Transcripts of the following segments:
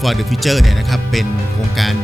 for the Future เนี่ยนะครับเป็นโครงการ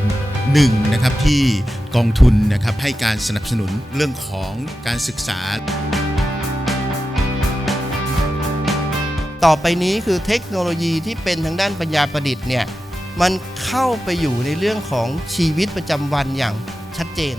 หนึ่งนะครับที่กองทุนนะครับให้การสนับสนุนเรื่องของการศึกษา ต่อไปนี้คือเทคโนโลยีที่เป็นทางด้านปัญญาประดิษฐ์เนี่ยมันเข้าไปอยู่ในเรื่องของชีวิตประจำวันอย่างชัดเจน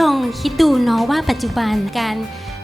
ลองคิดดูเนาะว่าปัจจุบันการ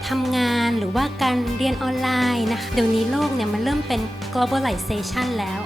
ทำงานหรือว่าการเรียนออนไลน์นะคะเดี๋ยวนี้โลกเนี่ยมันเริ่มเป็น globalization แล้ว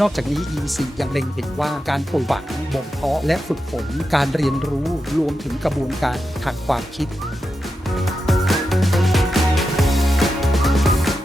นอกจากนี้ EC ยังเล็งเห็นว่าการปลูกฝังบ่มเพาะและฝึกฝนการเรียนรู้รวมถึงกระบวนการทางความคิด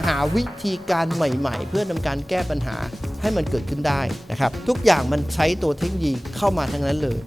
หาวิธีการใหม่ๆ เพื่อนำการแก้ปัญหาให้มันเกิดขึ้นได้นะครับ ทุกอย่างมันใช้ตัวเทคโนโลยีเข้ามาทั้งนั้นเลย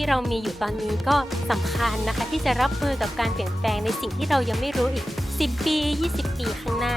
ที่เรามีอยู่ตอนนี้ก็สำคัญนะคะที่จะรับมือกับการเปลี่ยนแปลงในสิ่งที่เรายังไม่รู้อีก 10 ปี 20 ปีข้างหน้า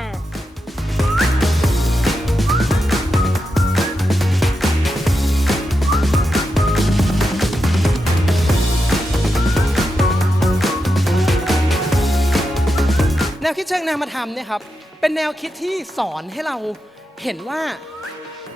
แนวคิดเชิงนามธรรมเนี่ยครับเป็นแนวคิดที่สอนให้เราเห็นว่า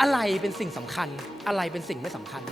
อะไรเป็นสิ่งสำคัญ อะไรเป็นสิ่งไม่สำคัญ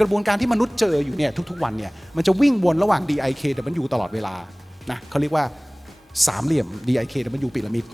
กระบวนการที่มนุษย์เจออยู่เนี่ยทุกๆวันเนี่ยมันจะวิ่งวนระหว่าง DIK แต่มันอยู่ตลอดเวลานะเขาเรียกว่าสามเหลี่ยม D I K W ต่มันอยู่พีรามิด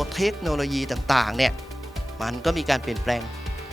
ตัวเทคโนโลยีต่างๆเนี่ยมันก็มีการเปลี่ยนแปลง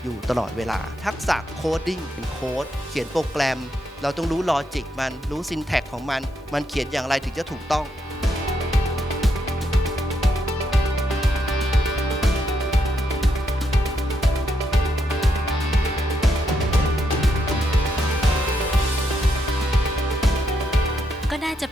อยู่ตลอดเวลา ทักษะโคดดิ้งเป็นโค้ดเขียนโปรแกรม เราต้องรู้ลอจิกมันรู้ซินแท็กของมัน มันเขียนอย่างไรถึงจะถูกต้อง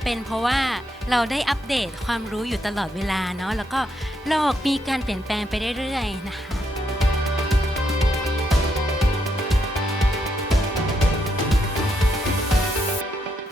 เป็นเพราะว่าเราได้อัปเดตความรู้อยู่ตลอดเวลาเนาะแล้วก็โลกมีการเปลี่ยนแปลงไปเรื่อยๆนะคะ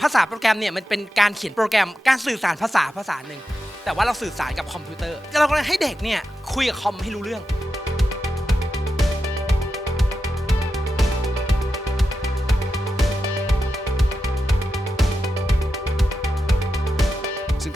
ภาษาโปรแกรมเนี่ยมันเป็นการเขียนโปรแกรมการสื่อสารภาษาภาษาหนึ่งแต่ว่าเราสื่อสารกับคอมพิวเตอร์เราก็เลยให้เด็กเนี่ยคุยกับคอมให้รู้เรื่องซึ่ง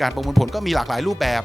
การประมวลผลก็มีหลากหลายรูปแบบ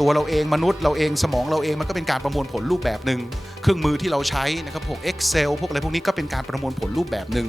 ตัวเราเองมนุษย์เราเองสมองเราเองมันก็เป็นการประมวลผลรูปแบบหนึ่งเครื่องมือที่เราใช้นะครับพวก Excel พวกอะไรพวกนี้ก็เป็นการประมวลผลรูปแบบหนึ่ง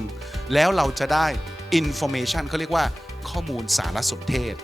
แล้วเราจะได้ information เขาเรียกว่าข้อมูลสารสนเทศ